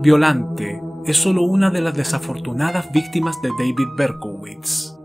Violante es solo una de las desafortunadas víctimas de David Berkowitz.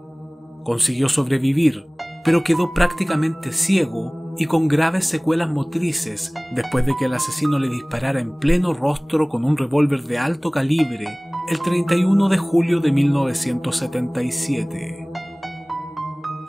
Consiguió sobrevivir, pero quedó prácticamente ciego y con graves secuelas motrices después de que el asesino le disparara en pleno rostro con un revólver de alto calibre el 31 de julio de 1977.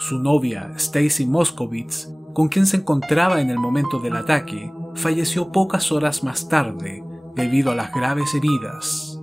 Su novia, Stacy Moskowitz, con quien se encontraba en el momento del ataque, falleció pocas horas más tarde debido a las graves heridas.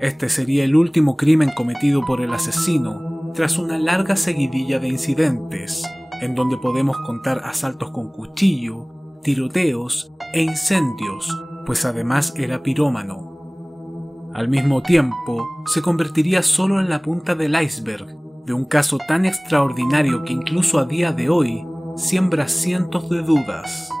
Este sería el último crimen cometido por el asesino tras una larga seguidilla de incidentes, en donde podemos contar asaltos con cuchillo, tiroteos e incendios, pues además era pirómano. Al mismo tiempo, se convertiría solo en la punta del iceberg de un caso tan extraordinario que incluso a día de hoy siembra cientos de dudas.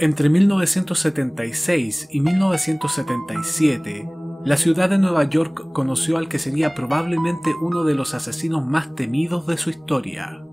Entre 1976 y 1977, la ciudad de Nueva York conoció al que sería probablemente uno de los asesinos más temidos de su historia.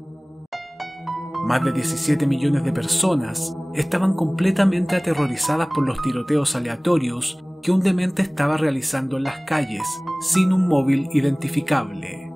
Más de 17 millones de personas estaban completamente aterrorizadas por los tiroteos aleatorios que un demente estaba realizando en las calles sin un móvil identificable.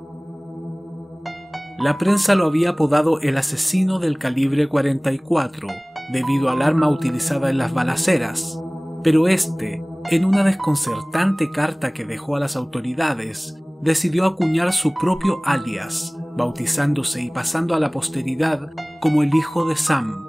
La prensa lo había apodado el asesino del calibre 44 debido al arma utilizada en las balaceras, pero este, en una desconcertante carta que dejó a las autoridades, decidió acuñar su propio alias, bautizándose y pasando a la posteridad como el hijo de Sam,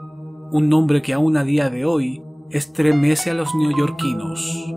un nombre que aún a día de hoy estremece a los neoyorquinos.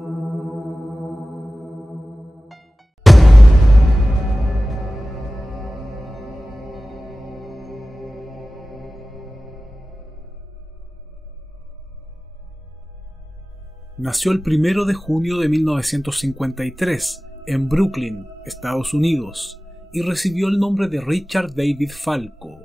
Nació el 1 de junio de 1953 en Brooklyn, Estados Unidos, y recibió el nombre de Richard David Falco,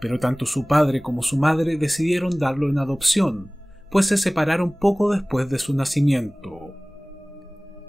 pero tanto su padre como su madre decidieron darlo en adopción, pues se separaron poco después de su nacimiento.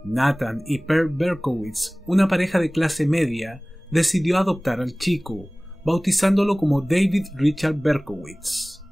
Nathan y Per Berkowitz, una pareja de clase media, decidió adoptar al chico, bautizándolo como David Richard Berkowitz.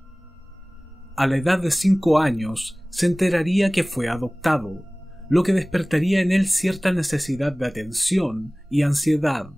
A la edad de 5 años, se enteraría que fue adoptado, lo que despertaría en él cierta necesidad de atención y ansiedad.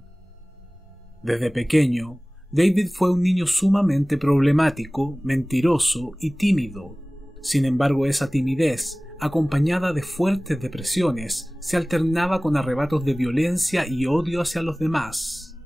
Desde pequeño, David fue un niño sumamente problemático, mentiroso y tímido. Sin embargo, esa timidez, acompañada de fuertes depresiones, se alternaba con arrebatos de violencia y odio hacia los demás.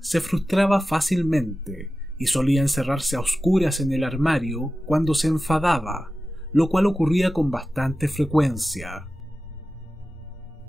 Se frustraba fácilmente y solía encerrarse a oscuras en el armario cuando se enfadaba lo cual ocurría con bastante frecuencia.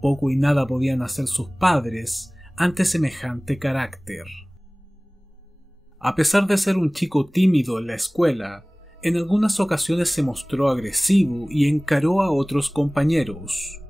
Poco y nada podían hacer sus padres ante semejante carácter. A pesar de ser un chico tímido en la escuela, en algunas ocasiones se mostró agresivo y encaró a otros compañeros.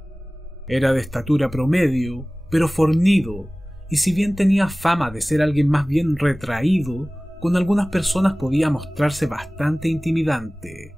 Era de estatura promedio, pero fornido, y si bien tenía fama de ser alguien más bien retraído, con algunas personas podía mostrarse bastante intimidante.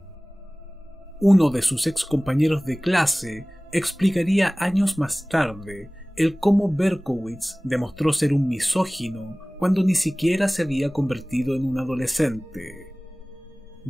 Uno de sus ex compañeros de clase explicaría años más tarde el cómo Berkowitz demostró ser un misógino cuando ni siquiera se había convertido en un adolescente.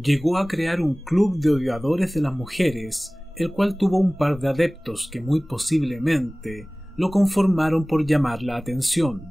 Llegó a crear un club de odiadores de las mujeres, el cual tuvo un par de adeptos que muy posiblemente lo conformaron por llamar la atención.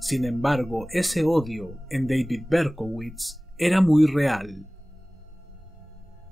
Sin embargo, ese odio en David Berkowitz era muy real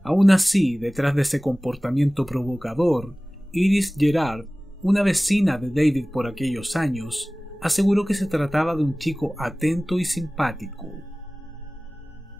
Aún así, detrás de ese comportamiento provocador, Iris Gerard, una vecina de David por aquellos años, aseguró que se trataba de un chico atento y simpático.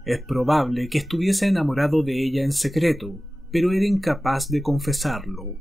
Es probable que estuviese enamorado de ella en secreto, pero era incapaz de confesarlo.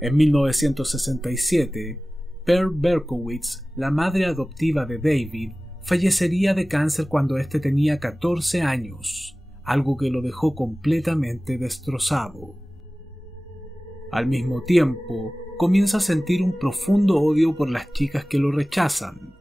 En 1967, Per Berkowitz, la madre adoptiva de David, fallecería de cáncer cuando éste tenía 14 años algo que lo dejó completamente destrozado. Al mismo tiempo, comienza a sentir un profundo odio por las chicas que lo rechazan.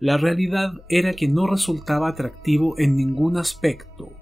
La realidad era que no resultaba atractivo en ningún aspecto.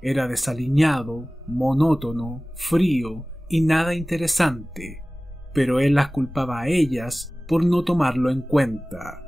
Era desaliñado, monótono, frío y nada interesante, pero él las culpaba a ellas por no tomarlo en cuenta.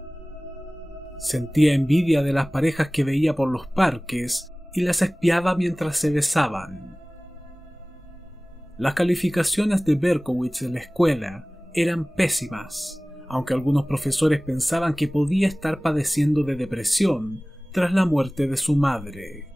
Sentía envidia de las parejas que veía por los parques y las espiaba mientras se besaban. Las calificaciones de Berkowitz en la escuela eran pésimas, aunque algunos profesores pensaban que podía estar padeciendo de depresión tras la muerte de su madre.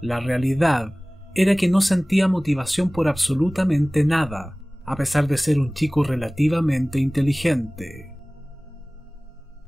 La realidad era que no sentía motivación por absolutamente nada, a pesar de ser un chico relativamente inteligente.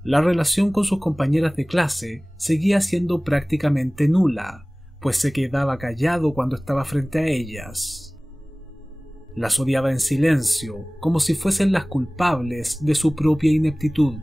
La relación con sus compañeras de clase seguía siendo prácticamente nula, pues se quedaba callado cuando estaba frente a ellas. Las odiaba en silencio, como si fuesen las culpables de su propia ineptitud.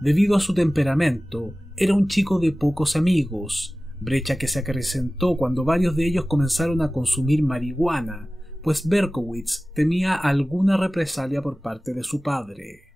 Debido a su temperamento, era un chico de pocos amigos, brecha que se acrecentó cuando varios de ellos comenzaron a consumir marihuana, pues Berkowitz temía alguna represalia por parte de su padre.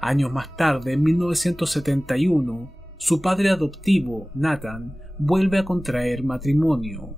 Años más tarde, en 1971, su padre adoptivo, Nathan, vuelve a contraer matrimonio.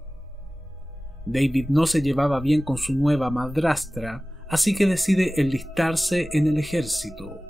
David no se llevaba bien con su nueva madrastra, así que decide enlistarse en el ejército.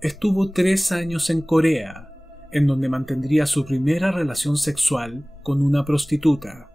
Estuvo tres años en Corea, en donde mantendría su primera relación sexual con una prostituta.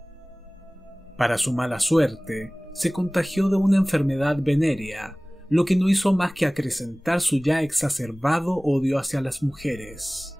Para su mala suerte, se contagió de una enfermedad venérea, lo que no hizo más que acrecentar su ya exacerbado odio hacia las mujeres.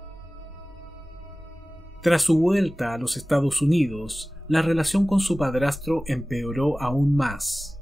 Tras su vuelta a los Estados Unidos, la relación con su padrastro empeoró aún más.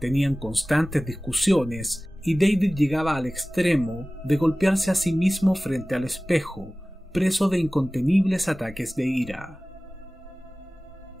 Tenían constantes discusiones y David llegaba al extremo de golpearse a sí mismo frente al espejo, preso de incontenibles ataques de ira.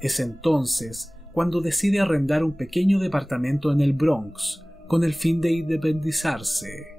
Es entonces cuando decide arrendar un pequeño departamento en el Bronx con el fin de independizarse.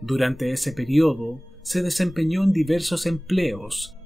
Durante ese periodo se desempeñó en diversos empleos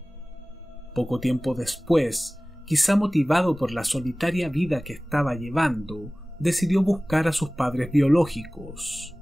poco tiempo después, quizá motivado por la solitaria vida que estaba llevando, decidió buscar a sus padres biológicos.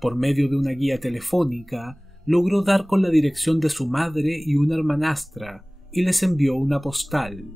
Por medio de una guía telefónica, logró dar con la dirección de su madre y una hermanastra y les envió una postal.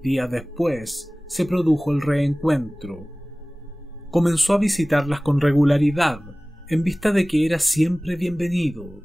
Días después se produjo el reencuentro. Comenzó a visitarlas con regularidad, en vista de que era siempre bienvenido.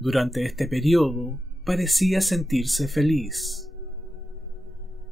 Durante este periodo parecía sentirse feliz.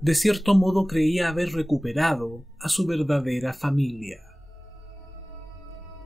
De cierto modo creía haber recuperado a su verdadera familia.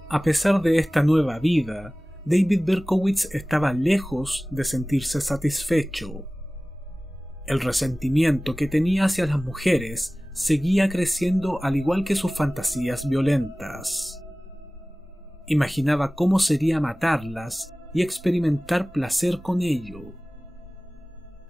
A pesar de esta nueva vida, David Berkowitz estaba lejos de sentirse satisfecho. El resentimiento que tenía hacia las mujeres seguía creciendo al igual que sus fantasías violentas. Imaginaba cómo sería matarlas y experimentar placer con ello.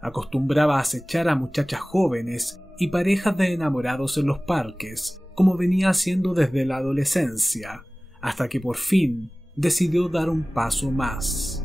Acostumbraba a acechar a muchachas jóvenes y parejas de enamorados en los parques, como venía haciendo desde la adolescencia, hasta que por fin decidió dar un paso más.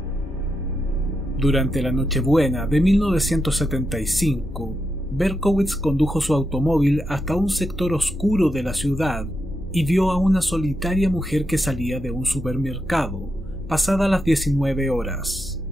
Durante la Nochebuena de 1975, Berkowitz condujo su automóvil hasta un sector oscuro de la ciudad y vio a una solitaria mujer que salía de un supermercado, pasadas las 19 horas.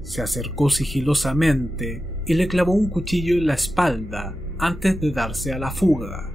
Se acercó sigilosamente y le clavó un cuchillo en la espalda antes de darse a la fuga.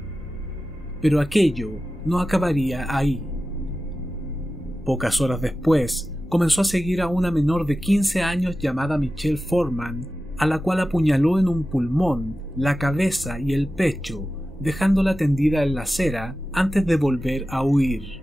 Pero aquello no acabaría ahí. Pocas horas después, comenzó a seguir a una menor de 15 años llamada Michelle Foreman, a la cual apuñaló en un pulmón, la cabeza y el pecho, dejándola tendida en la acera antes de volver a huir.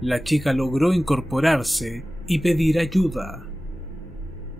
La chica logró incorporarse y pedir ayuda.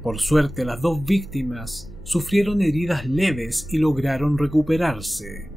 Por suerte las dos víctimas sufrieron heridas leves y lograron recuperarse,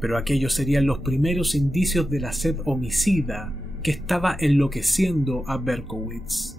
pero aquellos serían los primeros indicios de la sed homicida que estaba enloqueciendo a Berkowitz.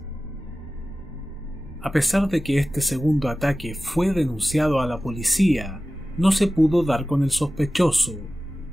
A pesar de que este segundo ataque fue denunciado a la policía, no se pudo dar con el sospechoso,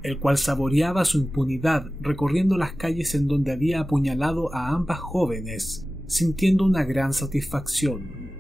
el cual saboreaba su impunidad recorriendo las calles en donde había apuñalado a ambas jóvenes, sintiendo una gran satisfacción.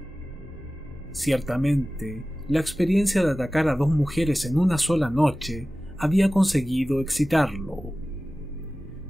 Ciertamente, la experiencia de atacar a dos mujeres en una sola noche había conseguido excitarlo.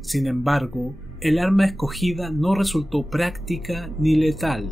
Sin embargo, el arma escogida no resultó práctica ni letal.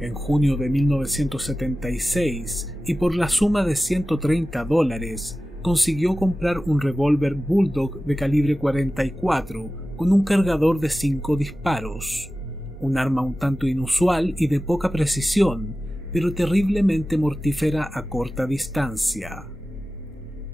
En junio de 1976, y por la suma de 130 dólares, consiguió comprar un revólver Bulldog de calibre 44 con un cargador de 5 disparos, un arma un tanto inusual y de poca precisión, pero terriblemente mortífera a corta distancia.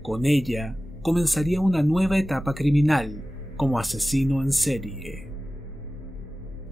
Con ella comenzaría una nueva etapa criminal como asesino en serie.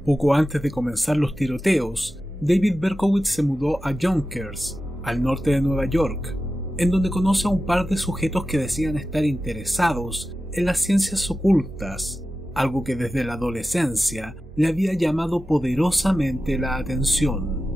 Poco antes de comenzar los tiroteos, David Berkowitz se mudó a Yonkers, al norte de Nueva York, en donde conoce a un par de sujetos que decían estar interesados en las ciencias ocultas, algo que desde la adolescencia le había llamado poderosamente la atención.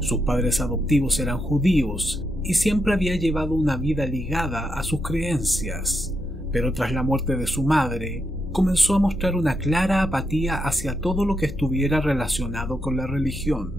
Sus padres adoptivos eran judíos y siempre había llevado una vida ligada a sus creencias, pero tras la muerte de su madre, comenzó a mostrar una clara apatía hacia todo lo que estuviera relacionado con la religión.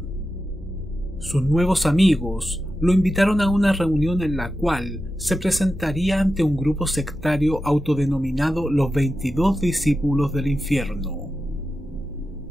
Sus nuevos amigos lo invitaron a una reunión en la cual se presentaría ante un grupo sectario autodenominado los 22 discípulos del infierno.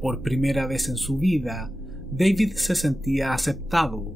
Por primera vez en su vida, David se sentía aceptado.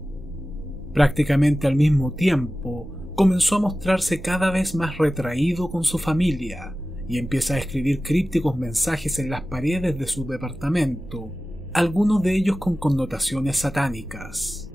Prácticamente al mismo tiempo, comenzó a mostrarse cada vez más retraído con su familia y empieza a escribir crípticos mensajes en las paredes de su departamento, algunos de ellos con connotaciones satánicas.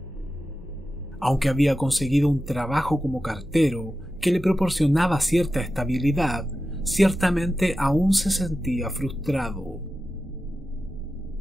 Aunque había conseguido un trabajo como cartero que le proporcionaba cierta estabilidad, ciertamente aún se sentía frustrado.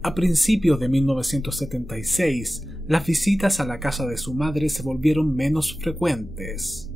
A principios de 1976, las visitas a la casa de su madre se volvieron menos frecuentes.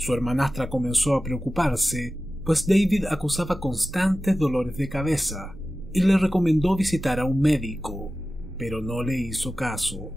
Su hermanastra comenzó a preocuparse, pues David acusaba constantes dolores de cabeza y le recomendó visitar a un médico, pero no le hizo caso.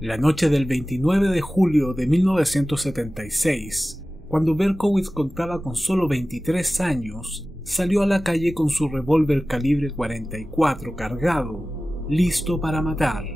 La noche del 29 de julio de 1976, cuando Berkowitz contaba con solo 23 años, salió a la calle con su revólver calibre 44 cargado, listo para matar.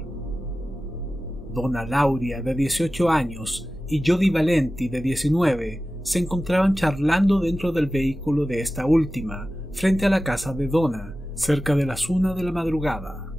Donna Lauria, de 18 años, y Jody Valenti, de 19, se encontraban charlando dentro del vehículo de esta última, frente a la casa de Donna, cerca de las una de la madrugada.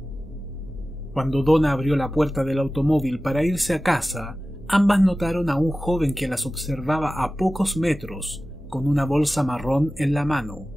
Cuando Donna abrió la puerta del automóvil para irse a casa, ambas notaron a un joven que las observaba a pocos metros, con una bolsa marrón en la mano.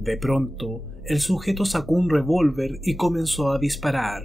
De pronto, el sujeto sacó un revólver y comenzó a disparar.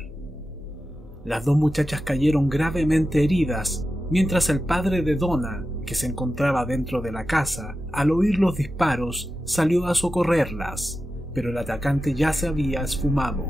Las dos muchachas cayeron gravemente heridas mientras el padre de Donna, que se encontraba dentro de la casa, al oír los disparos, salió a socorrerlas, pero el atacante ya se había esfumado.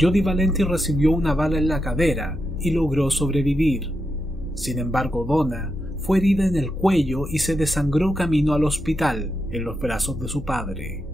Jody Valenti recibió una bala en la cadera y logró sobrevivir. Sin embargo, Donna fue herida en el cuello y se desangró camino al hospital en los brazos de su padre.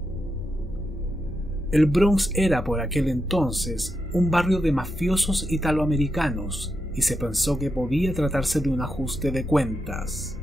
El Bronx era por aquel entonces un barrio de mafiosos italoamericanos y se pensó que podía tratarse de un ajuste de cuentas.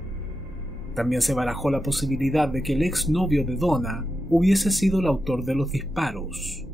También se barajó la posibilidad de que el ex novio de Donna hubiese sido el autor de los disparos.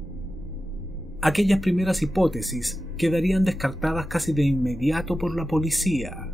Aquellas primeras hipótesis quedarían descartadas casi de inmediato por la policía.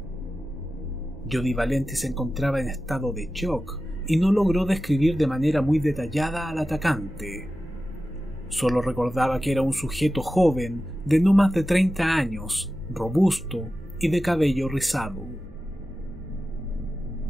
Jody Valenti se encontraba en estado de shock y no logró describir de manera muy detallada al atacante. Solo recordaba que era un sujeto joven de no más de 30 años, robusto y de cabello rizado.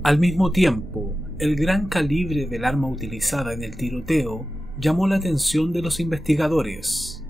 Al mismo tiempo, el gran calibre del arma utilizada en el tiroteo llamó la atención de los investigadores.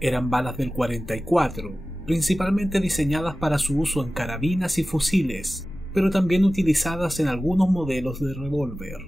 Eran balas del 44, principalmente diseñadas para su uso en carabinas y fusiles, pero también utilizadas en algunos modelos de revólver.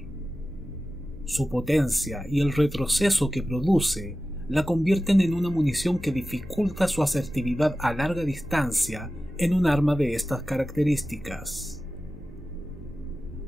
Su potencia y el retroceso que produce la convierten en una munición que dificulta su asertividad a larga distancia en un arma de estas características.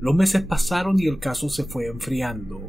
Los meses pasaron y el caso se fue enfriando.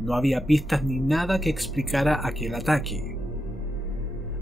No había pistas ni nada que explicara aquel ataque.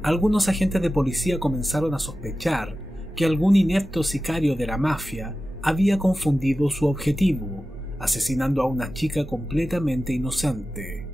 Algunos agentes de policía comenzaron a sospechar que algún inepto sicario de la mafia había confundido su objetivo, asesinando a una chica completamente inocente.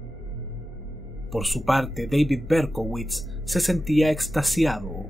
Por su parte, David Berkowitz se sentía extasiado.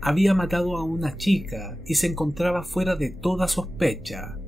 Había matado a una chica y se encontraba fuera de toda sospecha.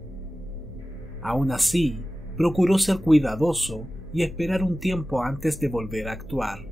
Aún así, procuró ser cuidadoso y esperar un tiempo antes de volver a actuar.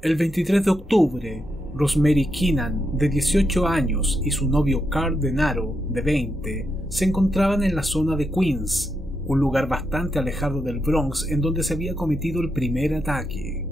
El 23 de octubre, Rosemary Keenan, de 18 años, y su novio Carl Denaro, de 20, se encontraban en la zona de Queens, un lugar bastante alejado del Bronx en donde se había cometido el primer ataque.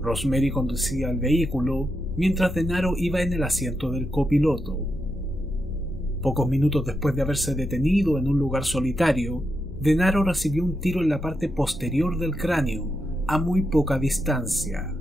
Rosemary conducía el vehículo mientras Denaro iba en el asiento del copiloto. Pocos minutos después de haberse detenido en un lugar solitario, Denaro recibió un tiro en la parte posterior del cráneo, a muy poca distancia.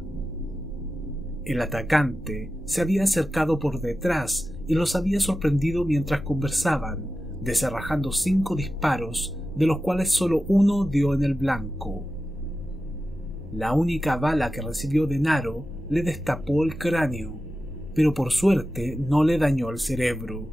El atacante se había acercado por detrás y los había sorprendido mientras conversaban, deserrajando cinco disparos, de los cuales solo uno dio en el blanco. La única bala que recibió Denaro le destapó el cráneo, pero por suerte no le dañó el cerebro.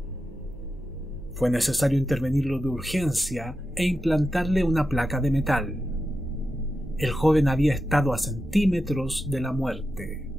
Fue necesario intervenirlo de urgencia e implantarle una placa de metal. El joven había estado a centímetros de la muerte.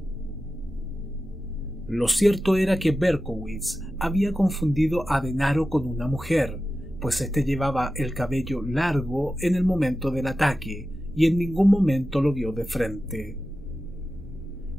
Lo cierto era que Berkowitz había confundido a Denaro con una mujer, pues éste llevaba el cabello largo en el momento del ataque y en ningún momento lo vio de frente.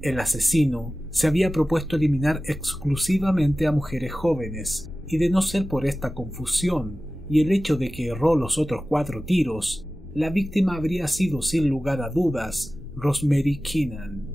El asesino se había propuesto eliminar exclusivamente a mujeres jóvenes, y de no ser por esta confusión y el hecho de que erró los otros cuatro tiros, la víctima habría sido sin lugar a dudas Rosemary Keenan.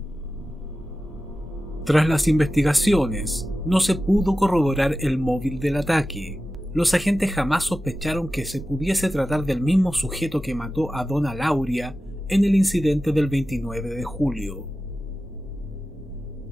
Tras las investigaciones, no se pudo corroborar el móvil del ataque. Los agentes jamás sospecharon que se pudiese tratar del mismo sujeto que mató a Donna Lauria en el incidente del 29 de julio.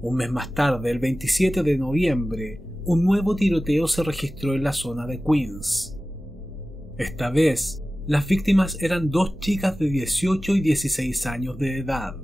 Un mes más tarde, el 27 de noviembre, un nuevo tiroteo se registró en la zona de Queens. Esta vez, las víctimas eran dos chicas de 18 y 16 años de edad.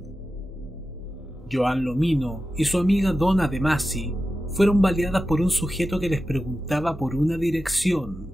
Joan Lomino y su amiga Donna De Masi fueron baleadas por un sujeto que les preguntaba por una dirección.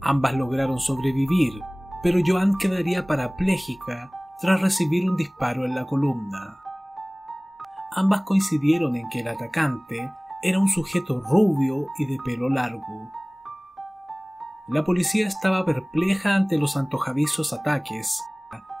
Ambas lograron sobrevivir, pero Joan quedaría parapléjica tras recibir un disparo en la columna ambas coincidieron en que el atacante era un sujeto rubio y de pelo largo. La policía estaba perpleja ante los antojadizos ataques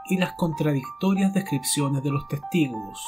y las contradictorias descripciones de los testigos.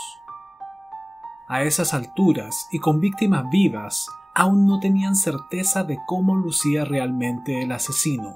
A esas alturas y con víctimas vivas, aún no tenían certeza de cómo lucía realmente el asesino.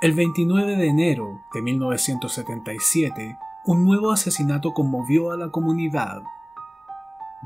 El 29 de enero de 1977, un nuevo asesinato conmovió a la comunidad.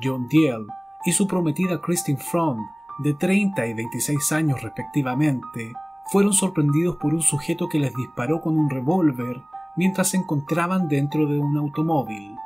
John Diel y su prometida Christine Front, de 30 y 26 años respectivamente, fueron sorprendidos por un sujeto que les disparó con un revólver mientras se encontraban dentro de un automóvil.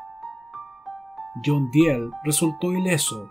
John Diel resultó ileso,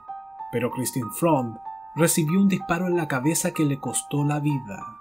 pero Christine Front recibió un disparo en la cabeza que le costó la vida.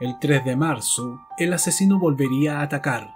El 3 de marzo, el asesino volvería a atacar,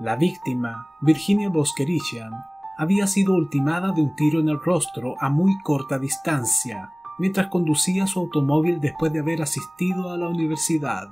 la víctima, Virginia Boskerician, había sido ultimada de un tiro en el rostro a muy corta distancia, mientras conducía su automóvil después de haber asistido a la universidad.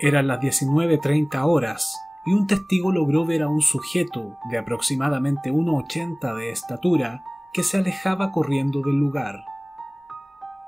Eran las 19.30 horas y un testigo logró ver a un sujeto de aproximadamente 1,80 de estatura que se alejaba corriendo del lugar.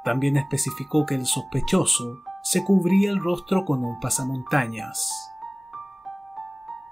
También especificó que el sospechoso se cubría el rostro con un pasamontañas.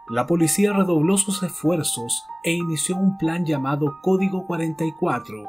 La policía redobló sus esfuerzos e inició un plan llamado Código 44,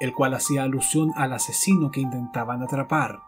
el cual hacía alusión al asesino que intentaban atrapar.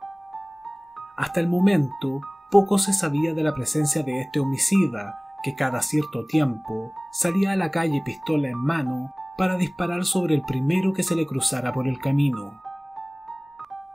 Hasta el momento, poco se sabía de la presencia de este homicida, que cada cierto tiempo salía a la calle pistola en mano para disparar sobre el primero que se le cruzara por el camino.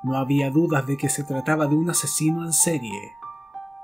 No había dudas de que se trataba de un asesino en serie.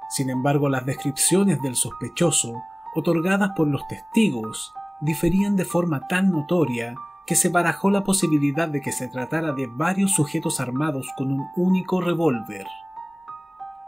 Sin embargo, las descripciones del sospechoso otorgadas por los testigos diferían de forma tan notoria que se barajó la posibilidad de que se tratara de varios sujetos armados con un único revólver.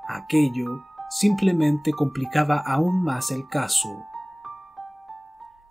Aquello simplemente complicaba aún más el caso.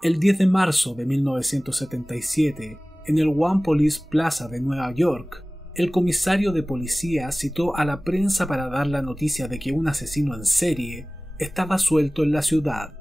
El 10 de marzo de 1977, en el One Police Plaza de Nueva York, el comisario de policía citó a la prensa para dar la noticia de que un asesino en serie estaba suelto en la ciudad.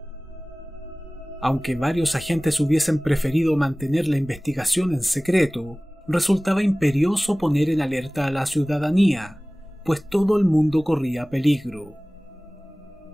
Aunque varios agentes hubiesen preferido mantener la investigación en secreto, resultaba imperioso poner en alerta a la ciudadanía, pues todo el mundo corría peligro.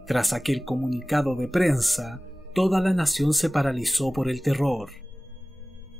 Tras aquel comunicado de prensa, toda la nación se paralizó por el terror.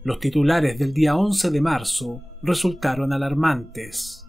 Los titulares del día 11 de marzo resultaron alarmantes.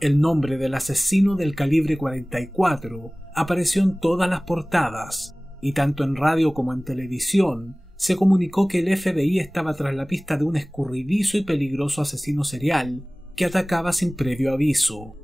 El nombre del asesino del calibre 44 apareció en todas las portadas y tanto en radio como en televisión se comunicó que el FBI estaba tras la pista de un escurridizo y peligroso asesino serial que atacaba sin previo aviso.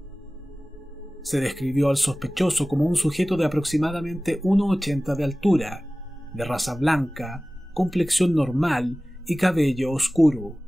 Se describió al sospechoso como un sujeto de aproximadamente 1,80 de altura, de raza blanca, complexión normal y cabello oscuro.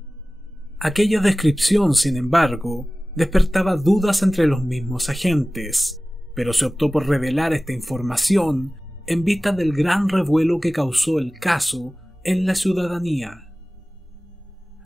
Aquella descripción, sin embargo, despertaba dudas entre los mismos agentes, pero se optó por revelar esta información en vista del gran revuelo que causó el caso en la ciudadanía.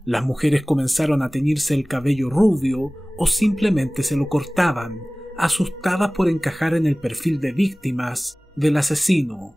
Las mujeres comenzaron a teñirse el cabello rubio o simplemente se lo cortaban, asustadas por encajar en el perfil de víctimas del asesino.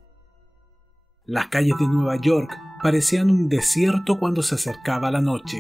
Las calles de Nueva York parecían un desierto cuando se acercaba la noche.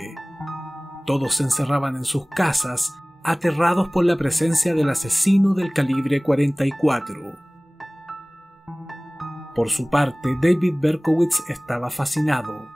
Todos se encerraban en sus casas aterrados por la presencia del asesino del calibre 44. Por su parte, David Berkowitz estaba fascinado.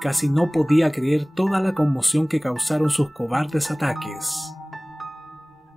Casi no podía creer toda la conmoción que causaron sus cobardes ataques.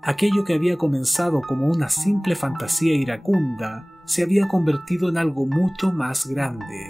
Aquello que había comenzado como una simple fantasía iracunda se había convertido en algo mucho más grande.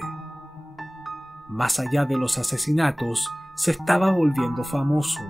Más allá de los asesinatos, se estaba volviendo famoso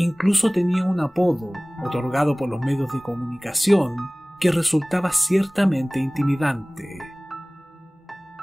Incluso tenía un apodo, otorgado por los medios de comunicación, que resultaba ciertamente intimidante.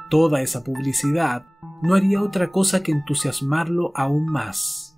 Toda esa publicidad no haría otra cosa que entusiasmarlo aún más.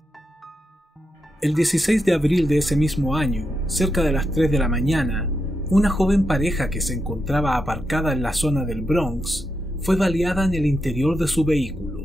El 16 de abril de ese mismo año, cerca de las 3 de la mañana, una joven pareja que se encontraba aparcada en la zona del Bronx fue baleada en el interior de su vehículo.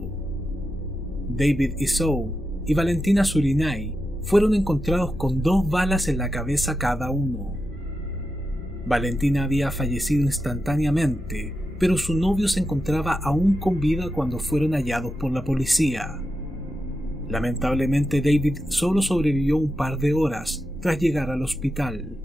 David Isou y Valentina Surinay fueron encontrados con dos balas en la cabeza cada uno. Valentina había fallecido instantáneamente, pero su novio se encontraba aún con vida cuando fueron hallados por la policía. Lamentablemente David solo sobrevivió un par de horas tras llegar al hospital.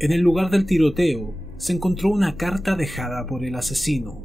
En el lugar del tiroteo se encontró una carta dejada por el asesino.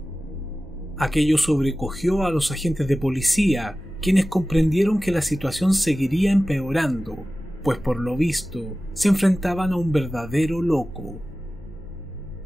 Aquello sobrecogió a los agentes de policía quienes comprendieron que la situación seguiría empeorando, pues por lo visto se enfrentaban a un verdadero loco.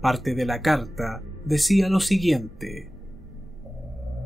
Parte de la carta decía lo siguiente.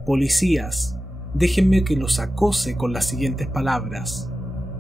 Policías, déjenme que los acose con las siguientes palabras.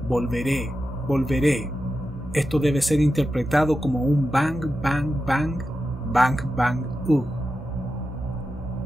Volveré, volveré. Esto debe ser interpretado como un bang, bang, bang, bang, bang, uh.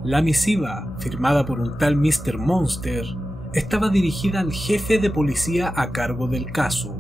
La misiva, firmada por un tal Mr. Monster, estaba dirigida al jefe de policía a cargo del caso.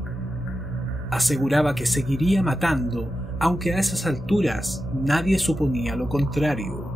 Aseguraba que seguiría matando, aunque a esas alturas nadie suponía lo contrario.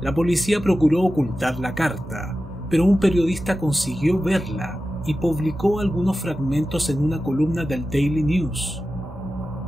La policía procuró ocultar la carta, pero un periodista consiguió verla y publicó algunos fragmentos en una columna del Daily News.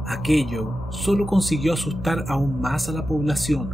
Aquello solo consiguió asustar aún más a la población.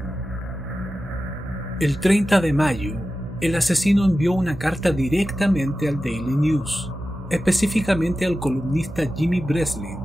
El 30 de mayo, el asesino envió una carta directamente al Daily News, específicamente al columnista Jimmy Breslin,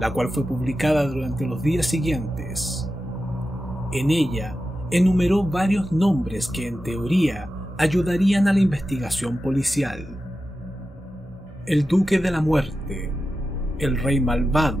la cual fue publicada durante los días siguientes. En ella enumeró varios nombres que en teoría ayudarían a la investigación policial. El Duque de la Muerte, el Rey Malvado,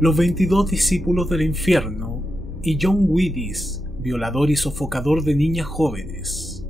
los 22 discípulos del infierno y John Widis, violador y sofocador de niñas jóvenes.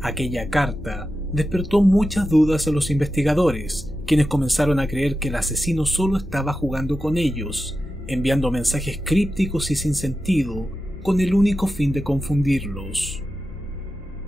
Aquella carta despertó muchas dudas en los investigadores, quienes comenzaron a creer que el asesino solo estaba jugando con ellos, enviando mensajes crípticos y sin sentido, con el único fin de confundirlos.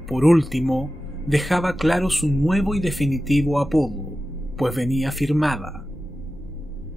Por último, dejaba claro su nuevo y definitivo apodo, pues venía firmada.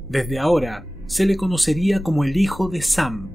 Desde ahora se le conocería como el hijo de Sam.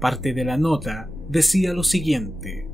Parte de la nota decía lo siguiente.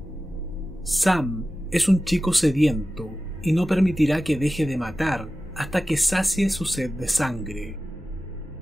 Sam es un chico sediento y no permitirá que deje de matar hasta que sacie su sed de sangre.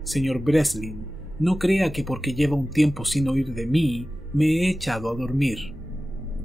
Señor Breslin, no crea que porque lleva un tiempo sin oír de mí me he echado a dormir.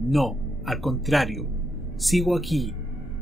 No, al contrario, sigo aquí,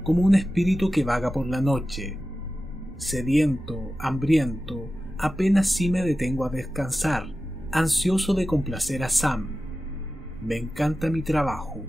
como un espíritu que vaga por la noche. Sediento, hambriento, apenas si me detengo a descansar, ansioso de complacer a Sam. Me encanta mi trabajo.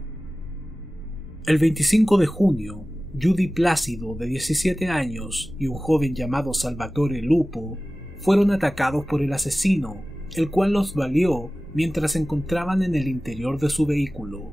El 25 de junio, Judy Plácido, de 17 años, y un joven llamado Salvatore Lupo fueron atacados por el asesino, el cual los valió mientras se encontraban en el interior de su vehículo.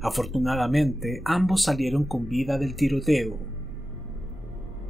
Afortunadamente, ambos salieron con vida del tiroteo.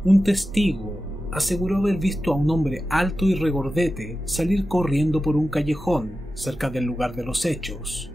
Un testigo aseguró haber visto a un hombre alto y regordete salir corriendo por un callejón cerca del lugar de los hechos.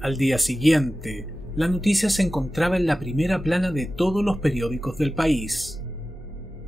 Al día siguiente, la noticia se encontraba en la primera plana de todos los periódicos del país.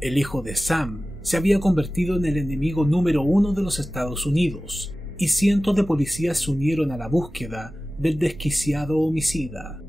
El hijo de Sam se había convertido en el enemigo número uno de los Estados Unidos, y cientos de policías se unieron a la búsqueda del desquiciado homicida.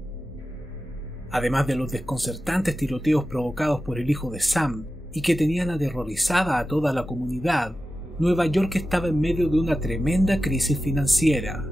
Además de los desconcertantes tiroteos provocados por el hijo de Sam y que tenían aterrorizada a toda la comunidad, Nueva York estaba en medio de una tremenda crisis financiera.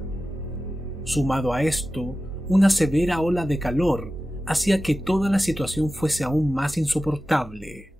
Sumado a esto, una severa ola de calor hacía que toda la situación fuese aún más insoportable.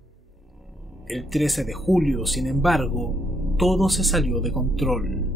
El 13 de julio, sin embargo, todo se salió de control.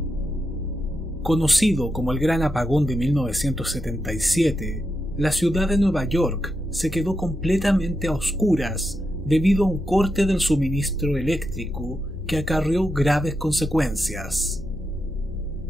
Conocido como el Gran Apagón de 1977, la ciudad de Nueva York se quedó completamente a oscuras debido a un corte del suministro eléctrico que acarreó graves consecuencias.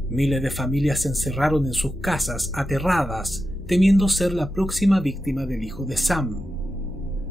Miles de familias se encerraron en sus casas aterradas, temiendo ser la próxima víctima del hijo de Sam.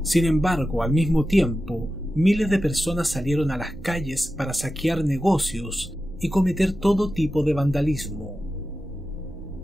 Sin embargo, al mismo tiempo, miles de personas salieron a las calles para saquear negocios y cometer todo tipo de vandalismo.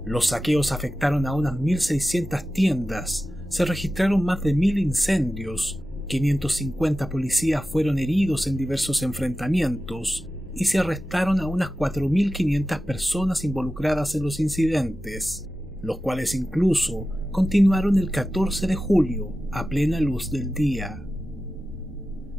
Los saqueos afectaron a unas 1.600 tiendas, se registraron más de 1.000 incendios 550 policías fueron heridos en diversos enfrentamientos y se arrestaron a unas 4.500 personas involucradas en los incidentes, los cuales incluso continuaron el 14 de julio a plena luz del día.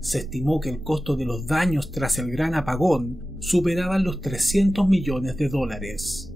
Se estimó que el costo de los daños tras el gran apagón superaba los 300 millones de dólares.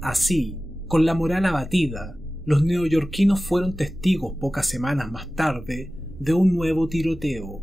Así, con la moral abatida, los neoyorquinos fueron testigos pocas semanas más tarde de un nuevo tiroteo.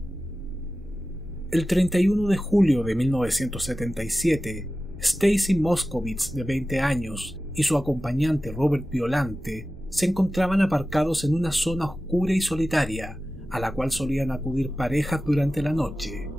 El 31 de julio de 1977, Stacy Moskowitz, de 20 años, y su acompañante Robert Violante se encontraban aparcados en una zona oscura y solitaria, a la cual solían acudir parejas durante la noche.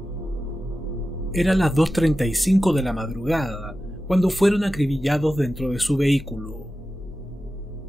Eran las 2.35 de la madrugada cuando fueron acribillados dentro de su vehículo.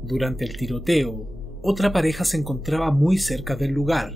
Durante el tiroteo, otra pareja se encontraba muy cerca del lugar,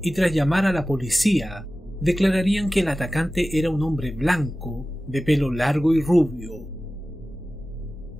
y tras llamar a la policía, declararían que el atacante era un hombre blanco, de pelo largo y rubio.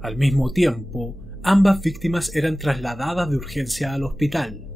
Al mismo tiempo, ambas víctimas eran trasladadas de urgencia al hospital.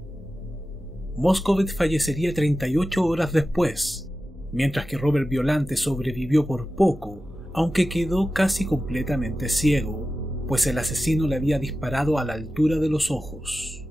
Moscovitz fallecería 38 horas después, mientras que Robert Violante sobrevivió por poco, aunque quedó casi completamente ciego, pues el asesino le había disparado a la altura de los ojos.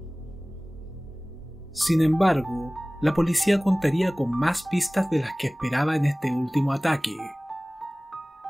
Sin embargo, la policía contaría con más pistas de las que esperaba en este último ataque.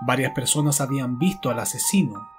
Varias personas habían visto al asesino.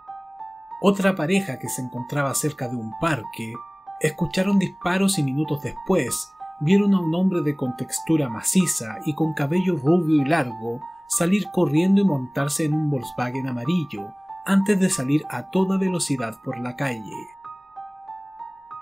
Otra pareja que se encontraba cerca de un parque escucharon disparos y minutos después vieron a un hombre de contextura maciza y con cabello rubio y largo salir corriendo y montarse en un Volkswagen amarillo antes de salir a toda velocidad por la calle.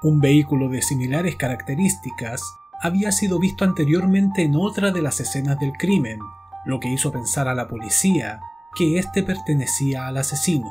Un vehículo de similares características había sido visto anteriormente en otra de las escenas del crimen, lo que hizo pensar a la policía que éste pertenecía al asesino.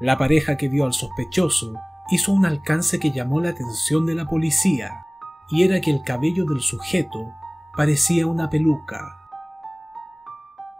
La pareja que vio al sospechoso hizo un alcance que llamó la atención de la policía, y era que el cabello del sujeto parecía una peluca.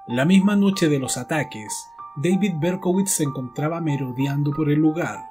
La misma noche de los ataques, David Berkowitz se encontraba merodeando por el lugar.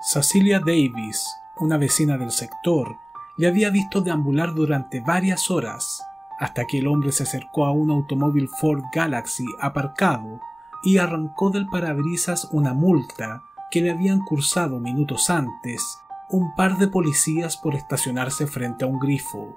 Cecilia Davis, una vecina del sector, le había visto deambular durante varias horas, hasta que el hombre se acercó a un automóvil Ford Galaxy aparcado y arrancó del parabrisas una multa que le habían cursado minutos antes un par de policías por estacionarse frente a un grifo.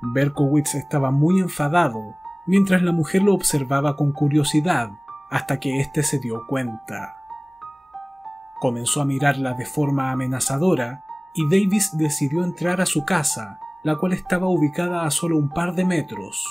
Berkowitz estaba muy enfadado mientras la mujer lo observaba con curiosidad hasta que éste se dio cuenta. Comenzó a mirarla de forma amenazadora y Davis decidió entrar a su casa, la cual estaba ubicada a solo un par de metros.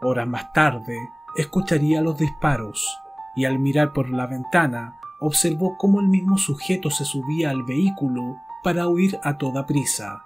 Horas más tarde, escucharía los disparos y al mirar por la ventana observó cómo el mismo sujeto se subía al vehículo para huir a toda prisa.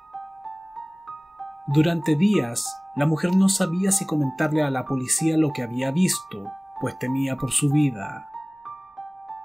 Durante días, la mujer no sabía si comentarle a la policía lo que había visto, pues temía por su vida.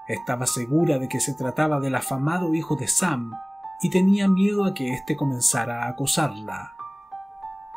Estaba segura de que se trataba del afamado hijo de Sam y tenía miedo a que éste comenzara a acosarla.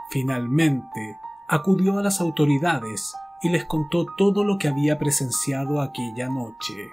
Finalmente, acudió a las autoridades y les contó todo lo que había presenciado aquella noche.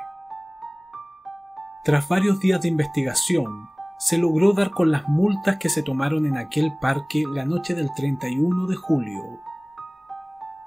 Tras varios días de investigación, se logró dar con las multas que se tomaron en aquel parque la noche del 31 de julio.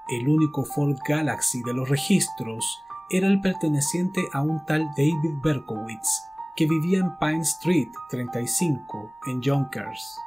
El único Ford Galaxy de los registros era el perteneciente a un tal David Berkowitz, que vivía en Pine Street 35, en Yonkers.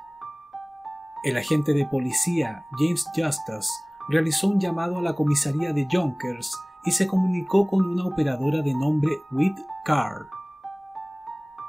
El agente de policía James Justice realizó un llamado a la comisaría de Yonkers y se comunicó con una operadora de nombre Whit Carr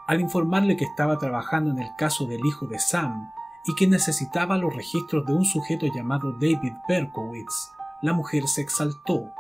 al informarle que estaba trabajando en el caso del hijo de Sam y que necesitaba los registros de un sujeto llamado David Berkowitz, la mujer se exaltó.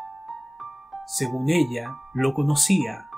Según ella, lo conocía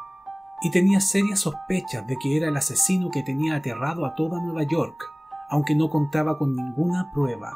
y tenía serias sospechas de que era el asesino que tenía aterrado a toda Nueva York, aunque no contaba con ninguna prueba.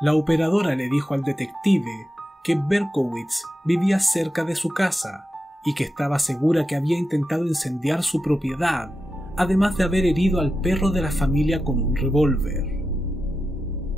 La operadora le dijo al detective que Berkowitz vivía cerca de su casa y que estaba segura que había intentado incendiar su propiedad, además de haber herido al perro de la familia con un revólver.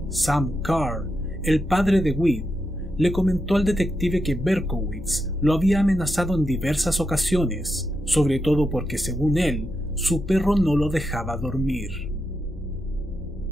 Sam Carr, el padre de Witt, le comentó al detective que Berkowitz lo había amenazado en diversas ocasiones, sobre todo porque, según él, su perro no lo dejaba dormir.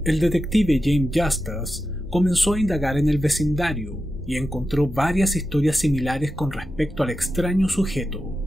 El detective James Justus comenzó a indagar en el vecindario y encontró varias historias similares con respecto al extraño sujeto.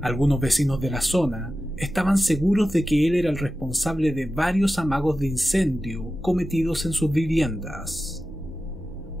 Algunos vecinos de la zona estaban seguros de que él era el responsable de varios amagos de incendio cometidos en sus viviendas.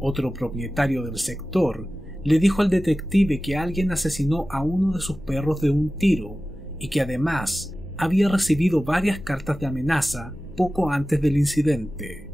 Otro propietario del sector le dijo al detective que alguien asesinó a uno de sus perros de un tiro y que además había recibido varias cartas de amenaza poco antes del incidente.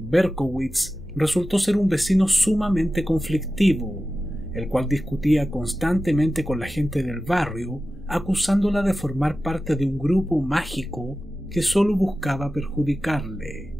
Berkowitz resultó ser un vecino sumamente conflictivo, el cual discutía constantemente con la gente del barrio, acusándola de formar parte de un grupo mágico que solo buscaba perjudicarle.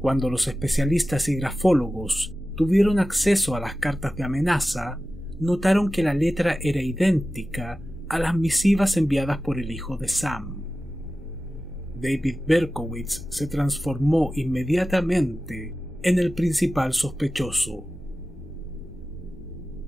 Cuando los especialistas y grafólogos tuvieron acceso a las cartas de amenaza, notaron que la letra era idéntica a las misivas enviadas por el hijo de Sam. David Berkowitz se transformó inmediatamente en el principal sospechoso.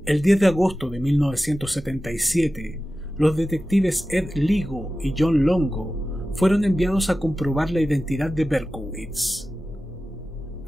El 10 de agosto de 1977, los detectives Ed Ligo y John Longo fueron enviados a comprobar la identidad de Berkowitz.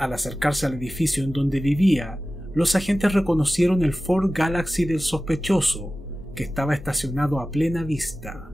Al acercarse al edificio en donde vivía, los agentes reconocieron el Ford Galaxy del sospechoso, que estaba estacionado a plena vista.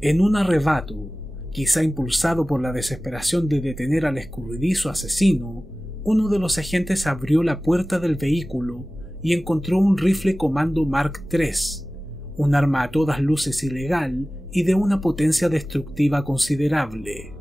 En un arrebato, Quizá impulsado por la desesperación de detener al escurridizo asesino, uno de los agentes abrió la puerta del vehículo y encontró un rifle comando Mark III, un arma a todas luces ilegal y de una potencia destructiva considerable.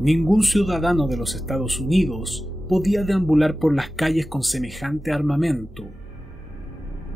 Ningún ciudadano de los Estados Unidos podía deambular por las calles con semejante armamento.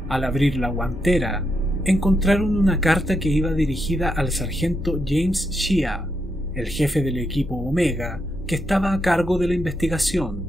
Al abrir la guantera, encontraron una carta que iba dirigida al sargento James Shea, el jefe del equipo Omega, que estaba a cargo de la investigación.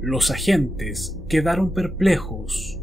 Los agentes quedaron perplejos.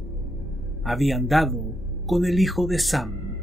Habían dado con el hijo de Sam.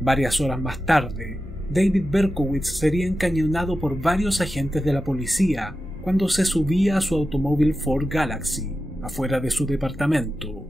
Varias horas más tarde, David Berkowitz sería encañonado por varios agentes de la policía cuando se subía a su automóvil Ford Galaxy, afuera de su departamento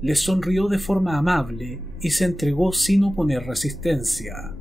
le sonrió de forma amable y se entregó sin oponer resistencia.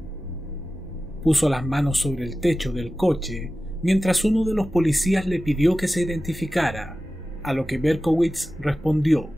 Puso las manos sobre el techo del coche mientras uno de los policías le pidió que se identificara, a lo que Berkowitz respondió,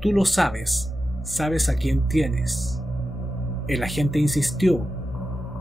Tú lo sabes, sabes a quién tienes. El agente insistió,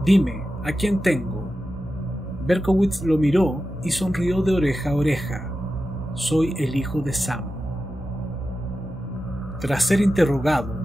Dime, ¿a quién tengo? Berkowitz lo miró y sonrió de oreja a oreja. Soy el hijo de Sam. Tras ser interrogado,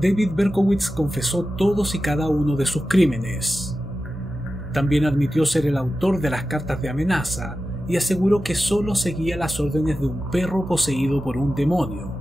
David Berkowitz confesó todos y cada uno de sus crímenes. También admitió ser el autor de las cartas de amenaza y aseguró que solo seguía las órdenes de un perro poseído por un demonio,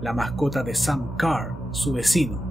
la mascota de Sam Carr, su vecino.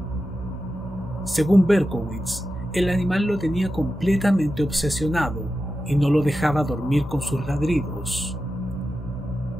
Según Berkowitz, el animal lo tenía completamente obsesionado y no lo dejaba dormir con sus ladridos.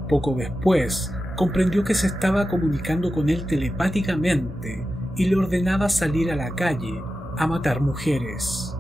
Poco después, comprendió que se estaba comunicando con él telepáticamente y le ordenaba salir a la calle a matar mujeres.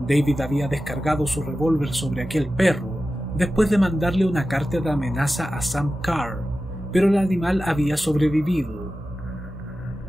David había descargado su revólver sobre aquel perro después de mandarle una carta de amenaza a Sam Carr, pero el animal había sobrevivido.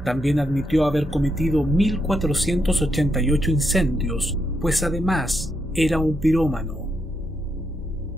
También admitió haber cometido 1488 incendios, pues además era un pirómano.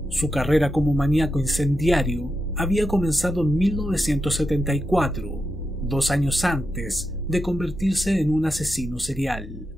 Su carrera como maníaco incendiario había comenzado en 1974, dos años antes de convertirse en un asesino serial.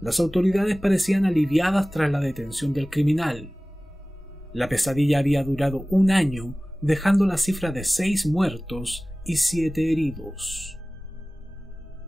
Las autoridades parecían aliviadas tras la detención del criminal. La pesadilla había durado un año, dejando la cifra de seis muertos y siete heridos.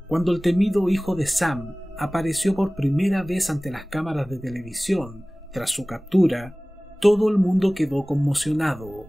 Cuando el temido hijo de Sam apareció por primera vez ante las cámaras de televisión tras su captura, todo el mundo quedó conmocionado.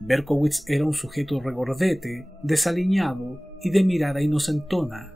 Berkowitz era un sujeto regordete, desaliñado y de mirada inocentona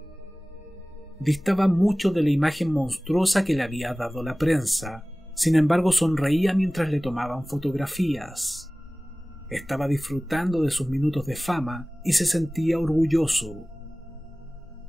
distaba mucho de la imagen monstruosa que le había dado la prensa. Sin embargo, sonreía mientras le tomaban fotografías. Estaba disfrutando de sus minutos de fama y se sentía orgulloso.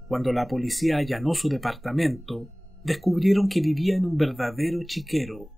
Cuando la policía allanó su departamento, descubrieron que vivía en un verdadero chiquero.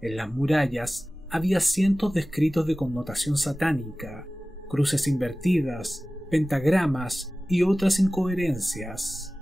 En las murallas había cientos de escritos de connotación satánica, cruces invertidas, pentagramas y otras incoherencias.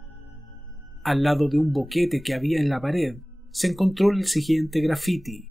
Al lado de un boquete que había en la pared, se encontró el siguiente graffiti.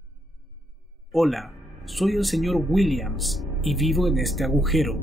Hola, soy el señor Williams y vivo en este agujero.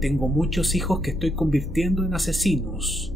Tengo muchos hijos que estoy convirtiendo en asesinos.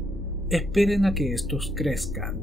Esperen a que estos crezcan.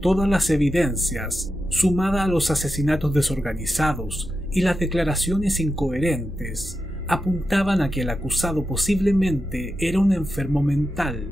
Todas las evidencias, sumada a los asesinatos desorganizados y las declaraciones incoherentes, apuntaban a que el acusado posiblemente era un enfermo mental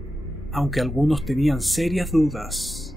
aunque algunos tenían serias dudas.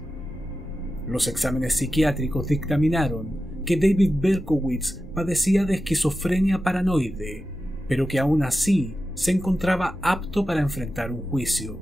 Los exámenes psiquiátricos dictaminaron que David Berkowitz padecía de esquizofrenia paranoide, pero que aún así se encontraba apto para enfrentar un juicio.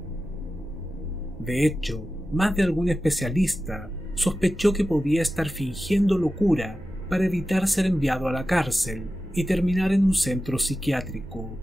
De hecho, más de algún especialista sospechó que podía estar fingiendo locura para evitar ser enviado a la cárcel y terminar en un centro psiquiátrico.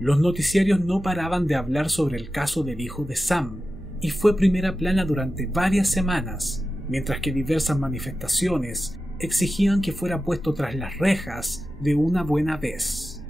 Los noticiarios no paraban de hablar sobre el caso del hijo de Sam, y fue primera plana durante varias semanas, mientras que diversas manifestaciones exigían que fuera puesto tras las rejas de una buena vez.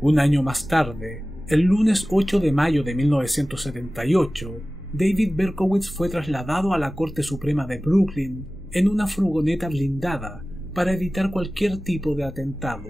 Un año más tarde, el lunes 8 de mayo de 1978, David Berkowitz fue trasladado a la Corte Suprema de Brooklyn en una furgoneta blindada para evitar cualquier tipo de atentado.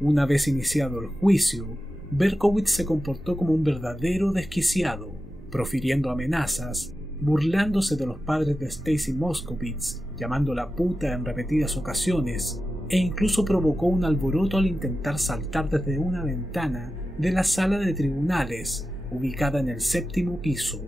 Una vez iniciado el juicio, Berkowitz se comportó como un verdadero desquiciado, profiriendo amenazas, burlándose de los padres de Stacy Moskowitz, llamándola puta en repetidas ocasiones, e incluso provocó un alboroto al intentar saltar desde una ventana de la sala de tribunales, ubicada en el séptimo piso.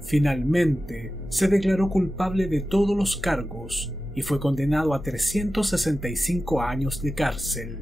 Finalmente, se declaró culpable de todos los cargos y fue condenado a 365 años de cárcel.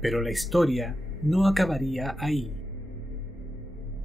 Pero la historia no acabaría ahí.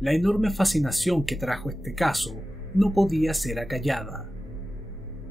La enorme fascinación que trajo este caso no podía ser acallada.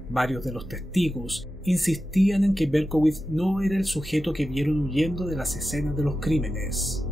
Varios de los testigos insistían en que Berkowitz no era el sujeto que vieron huyendo de las escenas de los crímenes.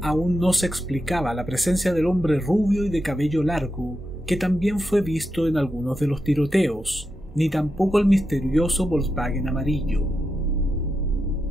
Aún no se explicaba la presencia del hombre rubio y de cabello largo que también fue visto en algunos de los tiroteos, ni tampoco el misterioso Volkswagen amarillo.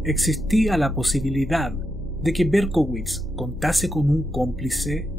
¿Existía la posibilidad de que Berkowitz contase con un cómplice?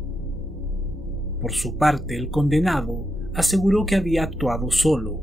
Por su parte, el condenado aseguró que había actuado solo.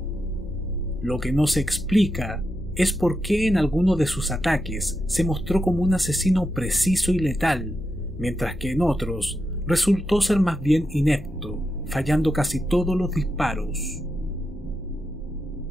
Lo que no se explica es por qué en alguno de sus ataques se mostró como un asesino preciso y letal, mientras que en otros resultó ser más bien inepto, fallando casi todos los disparos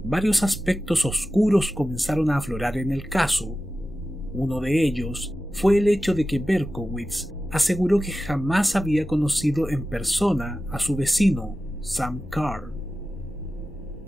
varios aspectos oscuros comenzaron a aflorar en el caso. Uno de ellos fue el hecho de que Berkowitz aseguró que jamás había conocido en persona a su vecino, Sam Carr.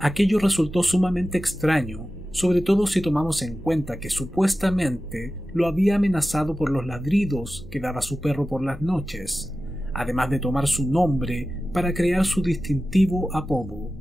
Aquello resultó sumamente extraño, sobre todo si tomamos en cuenta que supuestamente lo había amenazado por los ladridos que daba su perro por las noches, además de tomar su nombre para crear su distintivo apodo.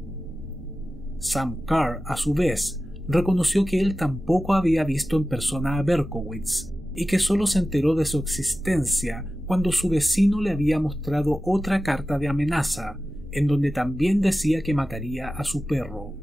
Sam Carr, a su vez, reconoció que él tampoco había visto en persona a Berkowitz y que solo se enteró de su existencia cuando su vecino le había mostrado otra carta de amenaza, en donde también decía que mataría a su perro.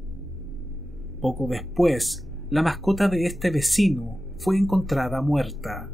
Poco después, la mascota de este vecino fue encontrada muerta.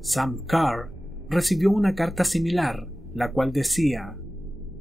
Sam Carr recibió una carta similar, la cual decía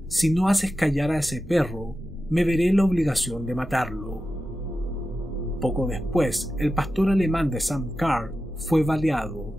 Si no haces callar a ese perro, me veré la obligación de matarlo. Poco después, el pastor alemán de Sam Carr fue baleado.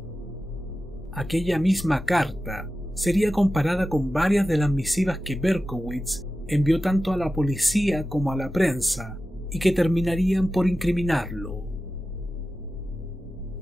Aquella misma carta sería comparada con varias de las misivas que Berkowitz envió tanto a la policía como a la prensa y que terminarían por incriminarlo.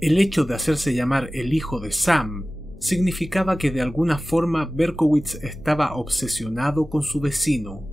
El hecho de hacerse llamar el hijo de Sam significaba que de alguna forma Berkowitz estaba obsesionado con su vecino.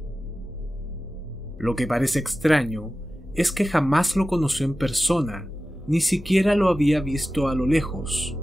Lo que parece extraño es que jamás lo conoció en persona, ni siquiera lo había visto a lo lejos.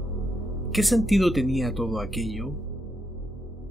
¿Qué sentido tenía todo aquello?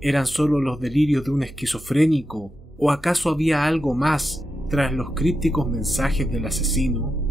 ¿Eran solo los delirios de un esquizofrénico o acaso había algo más tras los crípticos mensajes del asesino?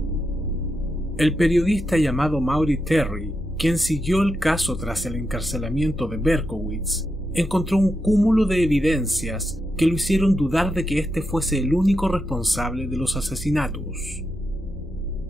El periodista llamado Maury Terry, quien siguió el caso tras el encarcelamiento de Berkowitz, encontró un cúmulo de evidencias que lo hicieron dudar de que éste fuese el único responsable de los asesinatos.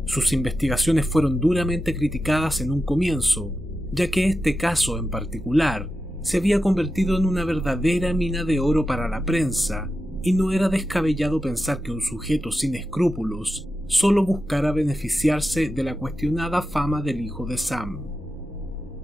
Sus investigaciones fueron duramente criticadas en un comienzo, ya que este caso en particular se había convertido en una verdadera mina de oro para la prensa, y no era descabellado pensar que un sujeto sin escrúpulos solo buscara beneficiarse de la cuestionada fama del hijo de Sam.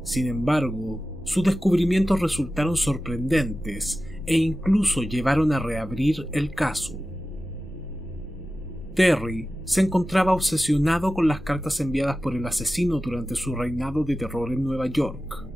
Sin embargo, sus descubrimientos resultaron sorprendentes e incluso llevaron a reabrir el caso. Terry se encontraba obsesionado con las cartas enviadas por el asesino durante su reinado de terror en Nueva York.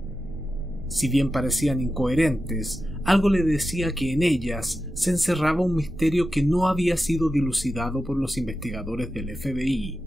Si bien parecían incoherentes, algo le decía que en ellas se encerraba un misterio que no había sido dilucidado por los investigadores del FBI.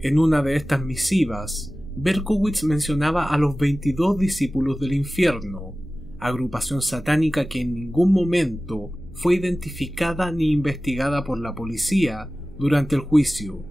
En una de estas misivas, Berkowitz mencionaba a los 22 discípulos del infierno, agrupación satánica que en ningún momento fue identificada ni investigada por la policía durante el juicio.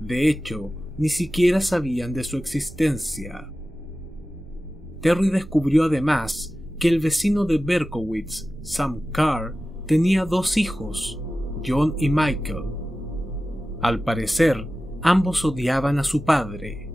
De hecho, ni siquiera sabían de su existencia. Terry descubrió además que el vecino de Berkowitz, Sam Carr, tenía dos hijos, John y Michael. Al parecer, ambos odiaban a su padre.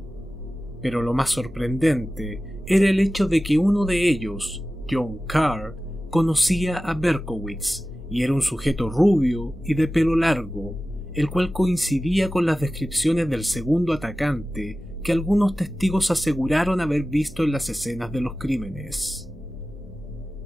Pero lo más sorprendente era el hecho de que uno de ellos, John Carr, conocía a Berkowitz y era un sujeto rubio y de pelo largo, el cual coincidía con las descripciones del segundo atacante que algunos testigos aseguraron haber visto en las escenas de los crímenes.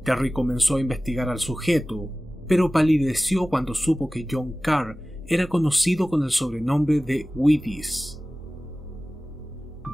Terry comenzó a investigar al sujeto, pero palideció cuando supo que John Carr era conocido con el sobrenombre de Whittis.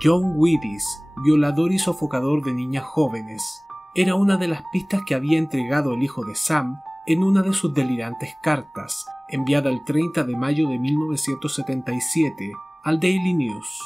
John Whittis, violador y sofocador de niñas jóvenes, era una de las pistas que había entregado el hijo de Sam en una de sus delirantes cartas, enviada el 30 de mayo de 1977 al Daily News.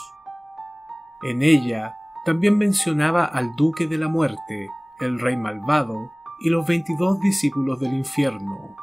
En ella también mencionaba al Duque de la Muerte, el Rey Malvado y los 22 discípulos del infierno.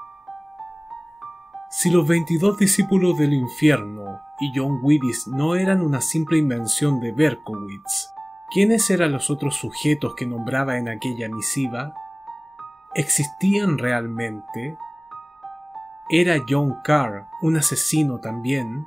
Si los 22 discípulos del infierno y John Willis no eran una simple invención de Berkowitz, ¿quiénes eran los otros sujetos que nombraba en aquella misiva? ¿Existían realmente? ¿Era John Carr un asesino también?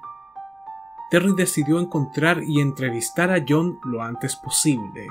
Terry decidió encontrar y entrevistar a John lo antes posible.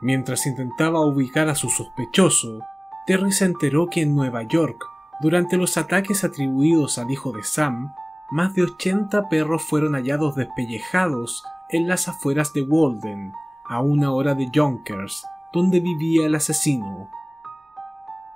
Mientras intentaba ubicar a su sospechoso, Terry se enteró que en Nueva York durante los ataques atribuidos al hijo de Sam, más de 80 perros fueron hallados despellejados en las afueras de Walden, a una hora de Yonkers, donde vivía el asesino.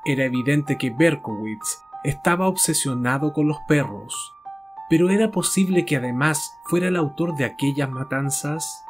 Era evidente que Berkowitz estaba obsesionado con los perros, pero ¿era posible que además fuera el autor de aquellas matanzas?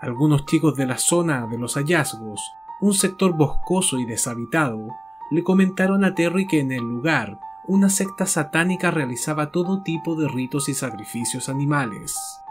Algunos chicos de la zona de los hallazgos, un sector boscoso y deshabitado, le comentaron a Terry que en el lugar una secta satánica realizaba todo tipo de ritos y sacrificios animales.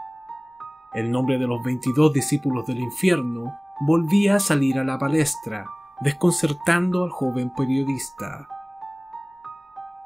El nombre de los 22 discípulos del infierno volvía a salir a la palestra, desconcertando al joven periodista.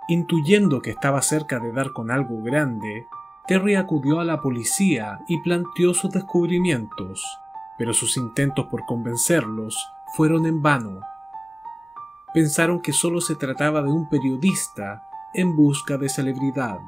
Intuyendo que estaba cerca de dar con algo grande, Terry acudió a la policía y planteó sus descubrimientos, pero sus intentos por convencerlos fueron en vano. Pensaron que solo se trataba de un periodista en busca de celebridad.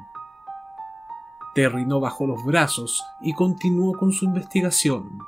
Terry no bajó los brazos y continuó con su investigación.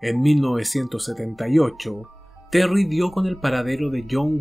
En 1978, Terry dio con el paradero de John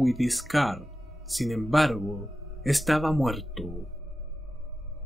Carr. Sin embargo, estaba muerto.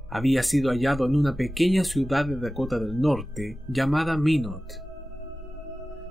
Había sido hallado en una pequeña ciudad de Dakota del Norte llamada Minot.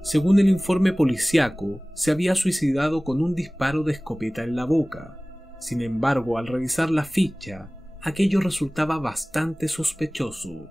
Según el informe policiaco, se había suicidado con un disparo de escopeta en la boca. Sin embargo, al revisar la ficha, aquello resultaba bastante sospechoso.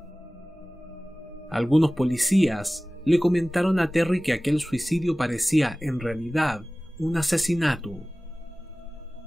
Algunos policías le comentaron a Terry que aquel suicidio parecía en realidad un asesinato.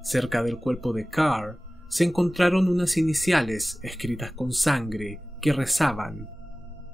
Cerca del cuerpo de Carr se encontraron unas iniciales escritas con sangre que rezaban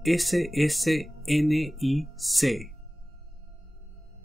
SSNIC.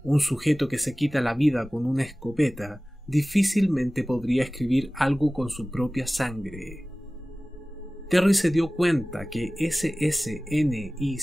Un sujeto que se quita la vida con una escopeta difícilmente podría escribir algo con su propia sangre. Terry se dio cuenta que SSNIC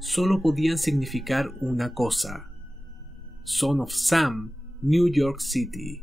solo podían significar una cosa. Son of Sam, New York City.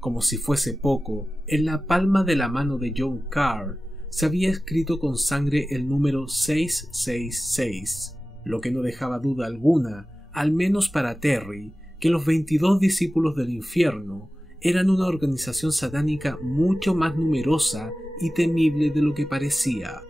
Como si fuese poco, en la palma de la mano de John Carr se había escrito con sangre el número 666, lo que no dejaba duda alguna, al menos para Terry, que los 22 discípulos del infierno eran una organización satánica mucho más numerosa y temible de lo que parecía.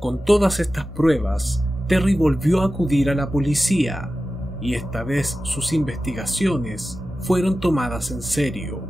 Con todas estas pruebas, Terry volvió a acudir a la policía, y esta vez sus investigaciones fueron tomadas en serio.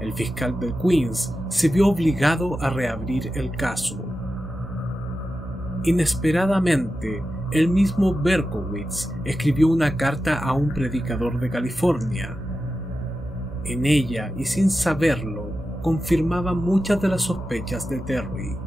El fiscal de Queens se vio obligado a reabrir el caso. Inesperadamente, el mismo Berkowitz escribió una carta a un predicador de California. En ella, y sin saberlo, confirmaba muchas de las sospechas de Terry.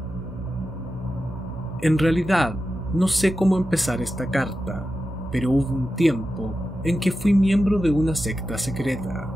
En realidad, no sé cómo empezar esta carta, pero hubo un tiempo en que fui miembro de una secta secreta.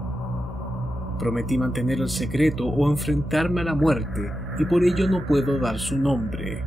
Prometí mantener el secreto o enfrentarme a la muerte y por ello no puedo dar su nombre.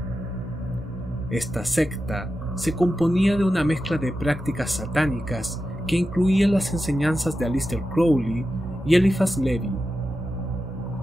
Esta secta se componía de una mezcla de prácticas satánicas que incluían las enseñanzas de Aleister Crowley y Eliphas Levi.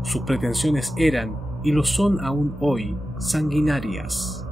Sus pretensiones eran, y lo son aún hoy, sanguinarias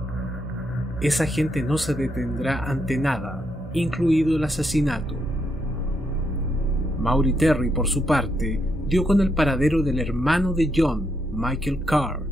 esa gente no se detendrá ante nada, incluido el asesinato. Maury Terry, por su parte, dio con el paradero del hermano de John, Michael Carr,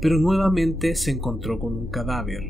pero nuevamente se encontró con un cadáver.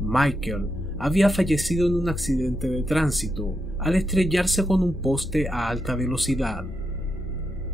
Michael había fallecido en un accidente de tránsito al estrellarse con un poste a alta velocidad.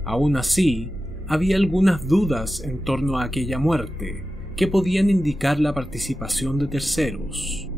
Aún así, había algunas dudas en torno a aquella muerte, que podían indicar la participación de terceros.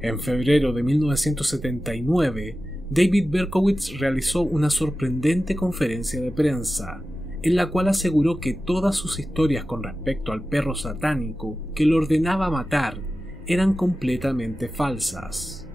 En febrero de 1979, David Berkowitz realizó una sorprendente conferencia de prensa, en la cual aseguró que todas sus historias con respecto al perro satánico que lo ordenaba matar eran completamente falsas.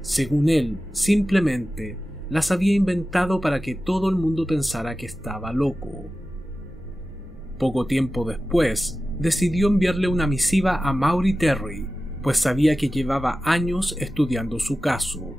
Según él, simplemente las había inventado para que todo el mundo pensara que estaba loco. Poco tiempo después, decidió enviarle una misiva a Maury Terry, pues sabía que llevaba años estudiando su caso.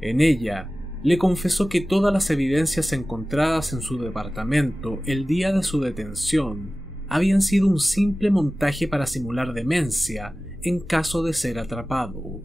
En ella, le confesó que todas las evidencias encontradas en su departamento el día de su detención habían sido un simple montaje para simular demencia en caso de ser atrapado.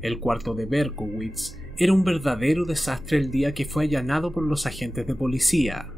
El cuarto de Berkowitz era un verdadero desastre el día que fue allanado por los agentes de policía.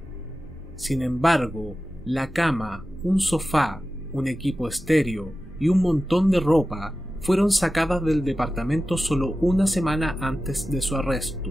Sin embargo, la cama, un sofá, un equipo estéreo y un montón de ropa fueron sacadas del departamento solo una semana antes de su arresto.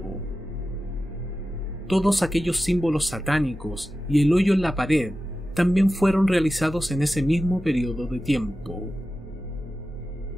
Todos aquellos símbolos satánicos y el hoyo en la pared también fueron realizados en ese mismo periodo de tiempo.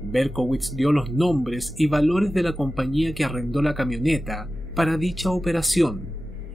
Berkowitz dio los nombres y valores de la compañía que arrendó la camioneta para dicha operación,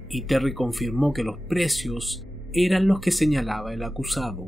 y Terry confirmó que los precios eran los que señalaba el acusado.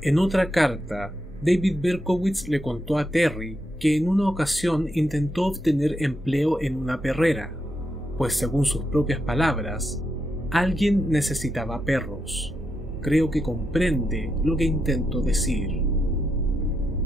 En otra carta, David Berkowitz le contó a Terry que en una ocasión intentó obtener empleo en una perrera, pues según sus propias palabras, alguien necesitaba perros. Creo que comprende lo que intento decir.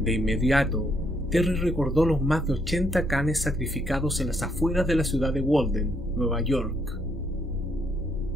De inmediato, Terry recordó los más de 80 canes sacrificados en las afueras de la ciudad de Walden, Nueva York.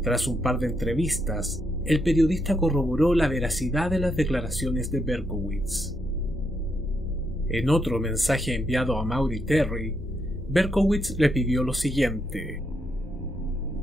Tras un par de entrevistas, el periodista corroboró la veracidad de las declaraciones de Berkowitz. En otro mensaje enviado a Maury Terry, Berkowitz le pidió lo siguiente.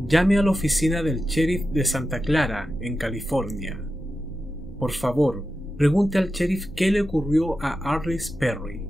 Llame a la oficina del sheriff de Santa Clara, en California. Por favor, pregunte al sheriff qué le ocurrió a Arlis Perry.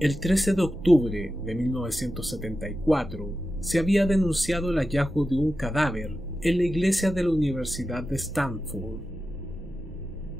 El 13 de octubre de 1974 se había denunciado el hallazgo de un cadáver en la iglesia de la Universidad de Stanford.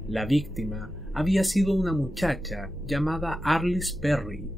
La víctima había sido una muchacha llamada Arlis Perry,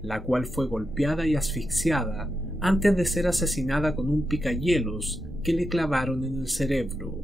la cual fue golpeada y asfixiada antes de ser asesinada con un picahielos que le clavaron en el cerebro.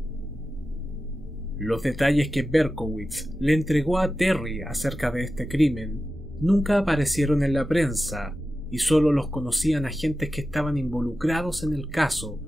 Los detalles que Berkowitz le entregó a Terry acerca de este crimen nunca aparecieron en la prensa y solo los conocían agentes que estaban involucrados en el caso.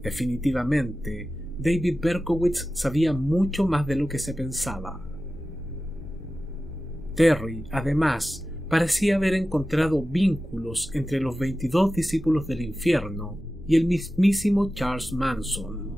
Definitivamente, David Berkowitz sabía mucho más de lo que se pensaba. Terry, además, parecía haber encontrado vínculos entre los 22 discípulos del infierno y el mismísimo Charles Manson.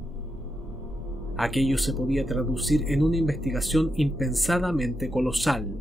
Aquello se podía traducir en una investigación impensadamente colosal,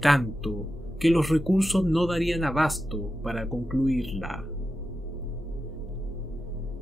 tanto que los recursos no darían abasto para concluirla.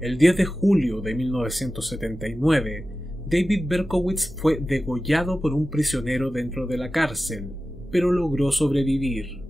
El 10 de julio de 1979, David Berkowitz fue degollado por un prisionero dentro de la cárcel, pero logró sobrevivir.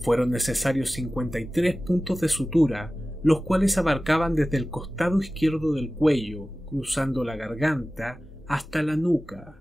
Fueron necesarios 53 puntos de sutura, los cuales abarcaban desde el costado izquierdo del cuello, cruzando la garganta, hasta la nuca.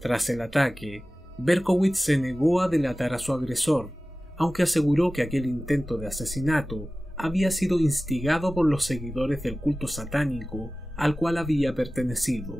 Tras el ataque, Berkowitz se negó a delatar a su agresor, aunque aseguró que aquel intento de asesinato había sido instigado por los seguidores del culto satánico al cual había pertenecido.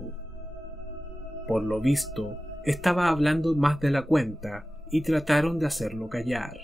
Por lo visto, estaba hablando más de la cuenta y trataron de hacerlo callar.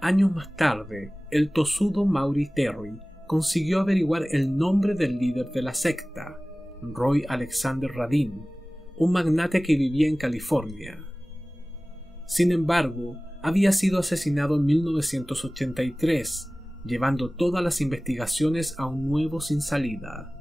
Años más tarde, el tosudo Maury Terry consiguió averiguar el nombre del líder de la secta, Roy Alexander Radin, un magnate que vivía en California. Sin embargo, había sido asesinado en 1983 llevando todas las investigaciones a un nuevo sin salida.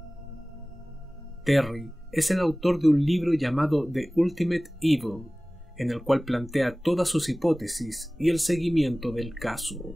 Terry es el autor de un libro llamado The Ultimate Evil, en el cual plantea todas sus hipótesis y el seguimiento del caso.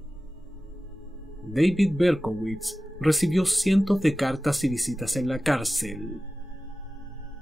David Berkowitz recibió cientos de cartas y visitas en la cárcel.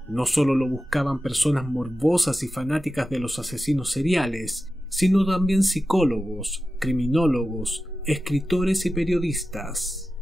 No solo lo buscaban personas morbosas y fanáticas de los asesinos seriales, sino también psicólogos, criminólogos, escritores y periodistas.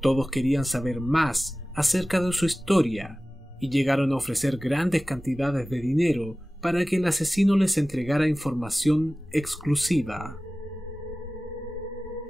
Todos querían saber más acerca de su historia y llegaron a ofrecer grandes cantidades de dinero para que el asesino les entregara información exclusiva.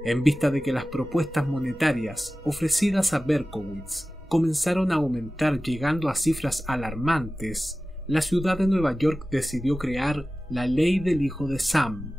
En vista de que las propuestas monetarias ofrecidas a Berkowitz comenzaron a aumentar llegando a cifras alarmantes, la ciudad de Nueva York decidió crear la ley del hijo de Sam,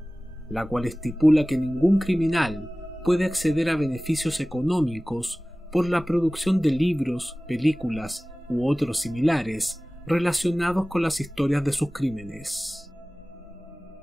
la cual estipula que ningún criminal puede acceder a beneficios económicos por la producción de libros, películas u otros similares relacionados con las historias de sus crímenes.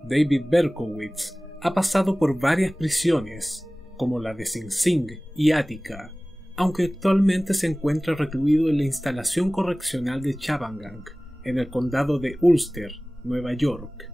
David Berkowitz ha pasado por varias prisiones, como la de Sing Sing y Ática, aunque actualmente se encuentra recluido en la instalación correccional de Chabangang, en el condado de Ulster, Nueva York.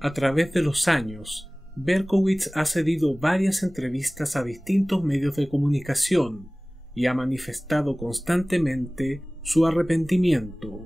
A través de los años, Berkowitz ha cedido varias entrevistas a distintos medios de comunicación y ha manifestado constantemente su arrepentimiento.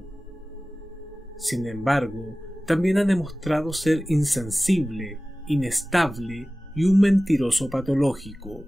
Sin embargo, también ha demostrado ser insensible, inestable y un mentiroso patológico.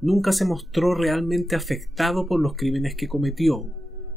nunca se mostró realmente afectado por los crímenes que cometió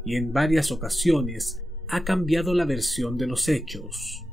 y en varias ocasiones ha cambiado la versión de los hechos.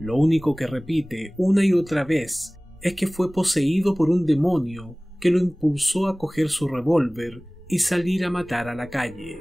Lo único que repite una y otra vez es que fue poseído por un demonio que lo impulsó a coger su revólver y salir a matar a la calle.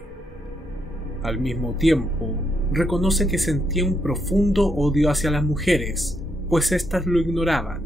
Al mismo tiempo, reconoce que sentía un profundo odio hacia las mujeres, pues éstas lo ignoraban.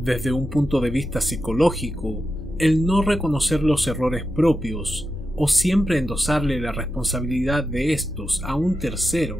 Desde un punto de vista psicológico, el no reconocer los errores propios o siempre endosarle la responsabilidad de estos a un tercero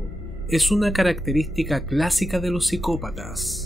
es una característica clásica de los psicópatas.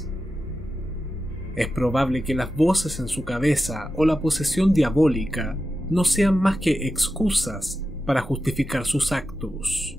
Es probable que las voces en su cabeza o la posesión diabólica no sean más que excusas para justificar sus actos.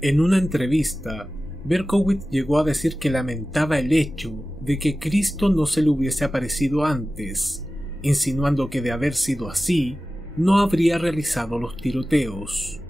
En una entrevista, Berkowitz llegó a decir que lamentaba el hecho de que Cristo no se le hubiese aparecido antes, insinuando que de haber sido así, no habría realizado los tiroteos.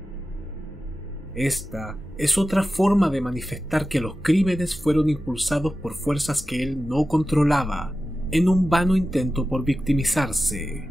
Esta es otra forma de manifestar que los crímenes fueron impulsados por fuerzas que él no controlaba, en un vano intento por victimizarse.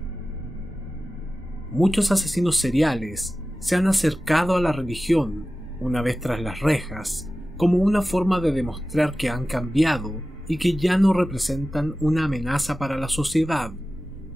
Muchos asesinos seriales se han acercado a la religión, una vez tras las rejas, como una forma de demostrar que han cambiado y que ya no representan una amenaza para la sociedad,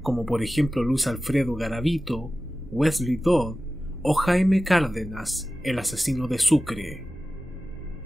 como por ejemplo Luis Alfredo Garavito, Wesley Dodd o Jaime Cárdenas, el asesino de Sucre.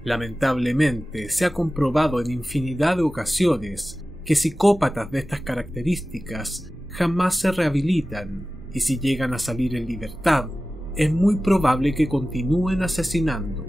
Lamentablemente se ha comprobado en infinidad de ocasiones que psicópatas de estas características jamás se rehabilitan y si llegan a salir en libertad, es muy probable que continúen asesinando.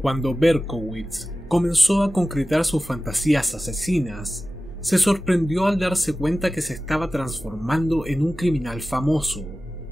Cuando Berkowitz comenzó a concretar sus fantasías asesinas, se sorprendió al darse cuenta que se estaba transformando en un criminal famoso,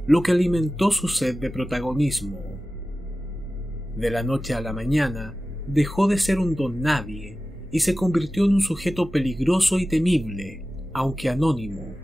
lo que alimentó su sed de protagonismo. De la noche a la mañana, dejó de ser un don nadie y se convirtió en un sujeto peligroso y temible, aunque anónimo.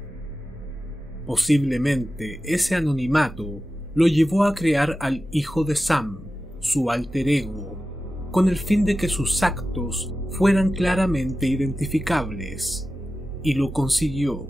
Posiblemente ese anonimato lo llevó a crear al hijo de Sam, su alter ego, con el fin de que sus actos fueran claramente identificables, y lo consiguió.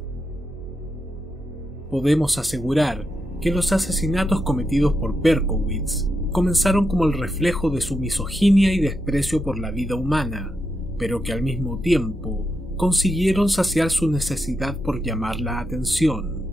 Podemos asegurar que los asesinatos cometidos por Berkowitz comenzaron como el reflejo de su misoginia y desprecio por la vida humana, pero que al mismo tiempo consiguieron saciar su necesidad por llamar la atención.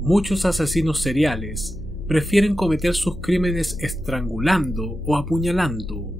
Muchos asesinos seriales prefieren cometer sus crímenes estrangulando o apuñalando.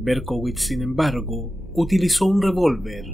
Berkowitz, sin embargo, utilizó un revólver.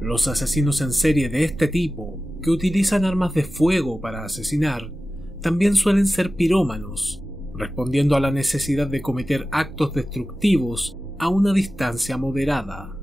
Los asesinos en serie de este tipo, que utilizan armas de fuego para asesinar, también suelen ser pirómanos, respondiendo a la necesidad de cometer actos destructivos a una distancia moderada.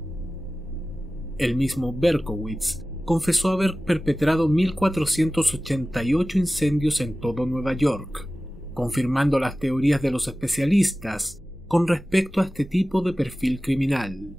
El mismo Berkowitz confesó haber perpetrado 1.488 incendios en todo Nueva York, confirmando las teorías de los especialistas con respecto a este tipo de perfil criminal.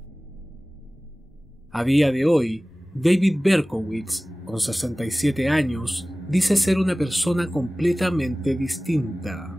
A día de hoy, David Berkowitz, con 67 años, dice ser una persona completamente distinta.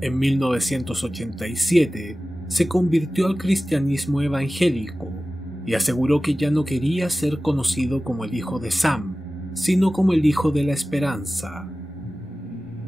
En 1987 se convirtió al cristianismo evangélico y aseguró que ya no quería ser conocido como el hijo de Sam, sino como el hijo de la esperanza.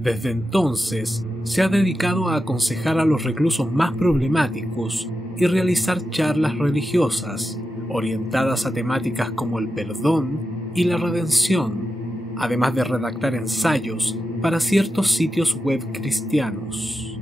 Desde entonces se ha dedicado a aconsejar a los reclusos más problemáticos y realizar charlas religiosas orientadas a temáticas como el perdón y la redención, además de redactar ensayos para ciertos sitios web cristianos.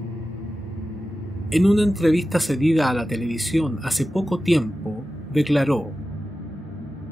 En una entrevista cedida a la televisión hace poco tiempo, declaró,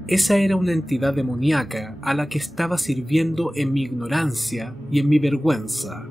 esa era una entidad demoníaca a la que estaba sirviendo en mi ignorancia y en mi vergüenza.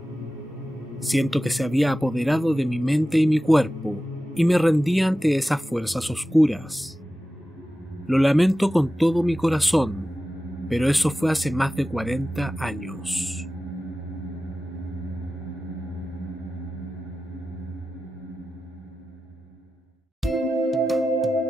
Siento que se había apoderado de mi mente y mi cuerpo, y me rendí ante esas fuerzas oscuras. Lo lamento con todo mi corazón, pero eso fue hace más de 40 años.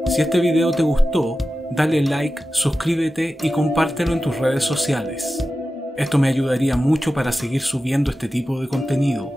Si este video te gustó, dale like, suscríbete y compártelo en tus redes sociales. Esto me ayudaría mucho para seguir subiendo este tipo de contenido.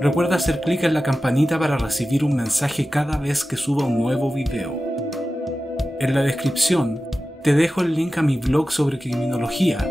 Recuerda hacer clic en la campanita para recibir un mensaje cada vez que suba un nuevo video. En la descripción te dejo el link a mi blog sobre criminología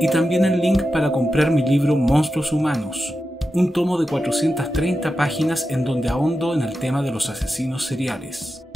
y también el link para comprar mi libro Monstruos Humanos, un tomo de 430 páginas en donde ahondo en el tema de los asesinos seriales.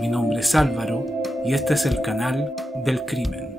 Mi nombre es Álvaro y este es el canal del crimen.